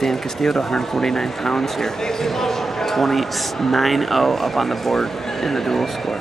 Dan Castillo to 149 pounds here. 29-0 up on the board in the dual score.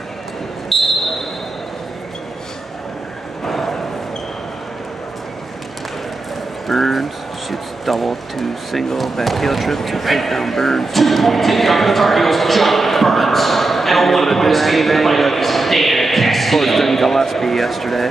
Burns shoots double to single, back heel trip to take down Burns. Two point takedown for the Tar Heels, John Burns. And a one point escape for the Vikings, Dan Castillo. Gillespie yesterday.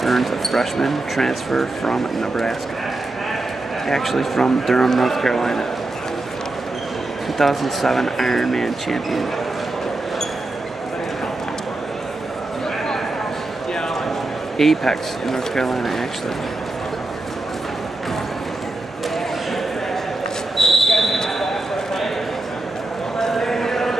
Burns, a freshman, transfer from Nebraska. Actually from Durham, North Carolina. 2007 Ironman champion. Apex in North Carolina, actually.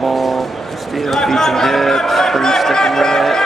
Burns double. Feeds and dips. Burns sticking with it.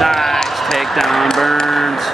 Nice takedown, Burns.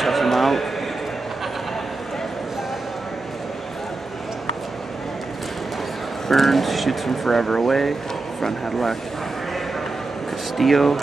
Shuts him out. Burns shoots from forever away. Front headlock. Castillo.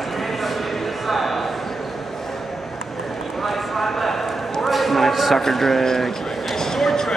Nice sucker drag.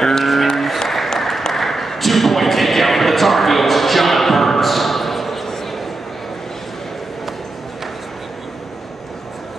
Burns. Two point takedown for the Tar Heels, John Burns.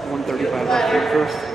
135 left first.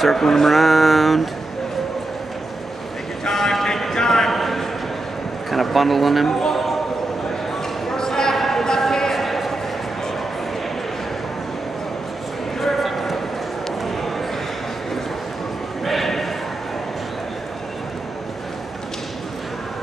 Circling them around. Take your time, take your time. kind of bundling him.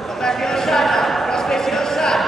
Come back the other side now. Cross face the other side.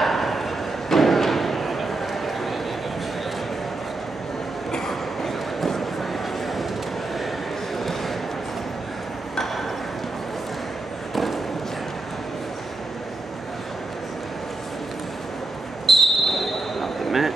Off the mat.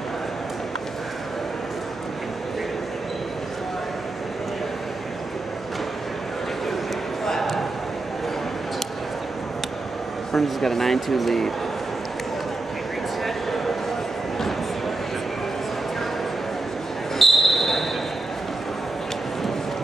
Burns has got a 9-2 lead.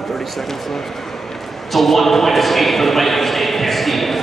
Thirty seconds left. To one point escape for the Vikings, Dan Castillo.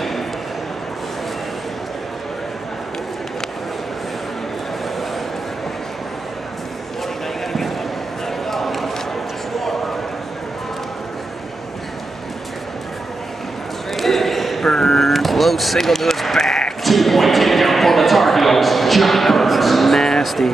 Burns, low single to his back. Two point takedown for the Tar Heels, John Burns. Nasty.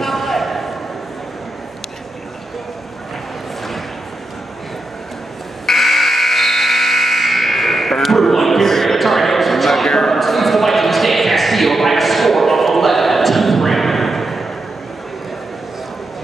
Through Burns. one period, the Tar Heels, John Burns leads the Vikings, Dan Castillo by a score of 11 to 3.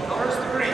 Numbers three.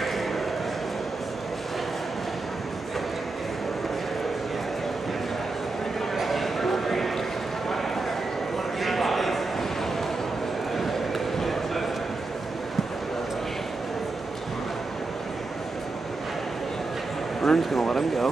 Burns gonna let him go.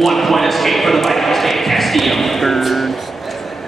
One point escape for the Vikings, Dan Castillo. Burns.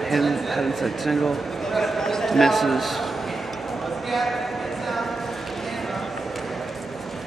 Head, head inside single. Misses.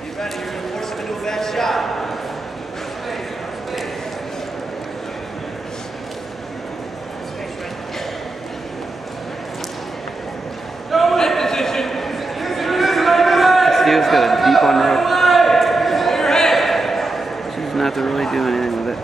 Be ready. You're gonna force him into a bad shot. Castillo's got a deep on. She's not to really do anything with it.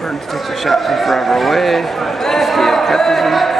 Burns takes a shot from forever away. Castillo catches him.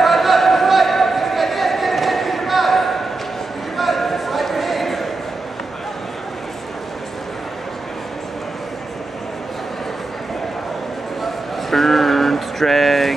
drag,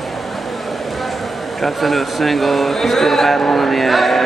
drops into a single, Still battling on the edge.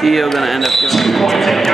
Castillo gonna end up going.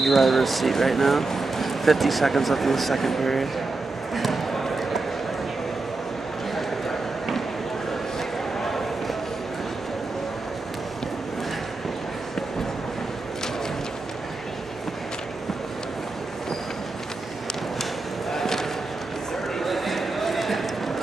The driver's seat right now. 50 seconds left in the second period.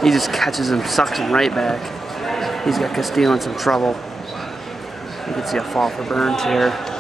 He just catches him, sucks him right back. He's got Castillo in some trouble. You can see a fall for Burns here.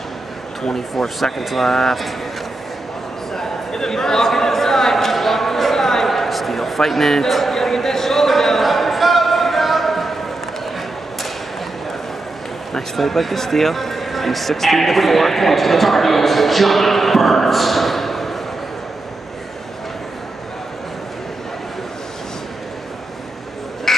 24 seconds left. Castillo fighting it. Nice fight by Castillo. He's 16 to And three 4. points for the Tar Heels, John Burns.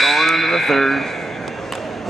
Going into the third.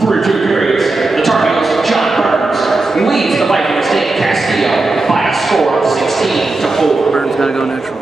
Through two periods, the Tar Heels, John Burns, leads the Viking State Castillo by a score of 16 to 4. Burns gotta go neutral.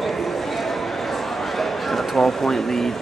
Got a 12 point lead.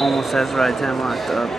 Almost has riding time locked up.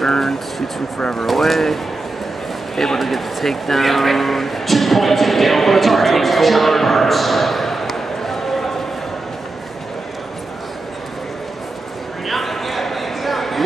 Burns shoots from forever away. Able to get the takedown. Two point takedown for the Tar Heels, John Burns.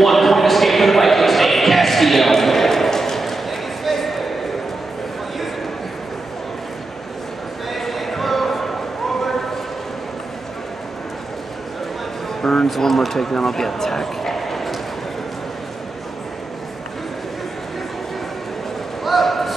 One point escape for the Viking State Castillo. One more take, then I'll be a tech.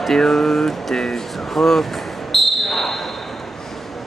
Still digs a hook.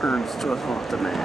Burns just off the man.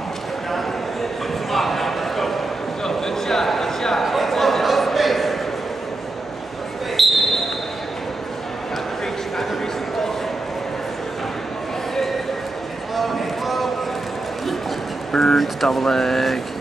Burns double leg.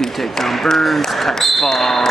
Two takedown Burns. Tech fall.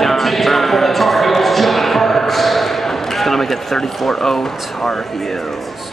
John Burns. John Burns. Gonna make it 34-0 Tar Heels.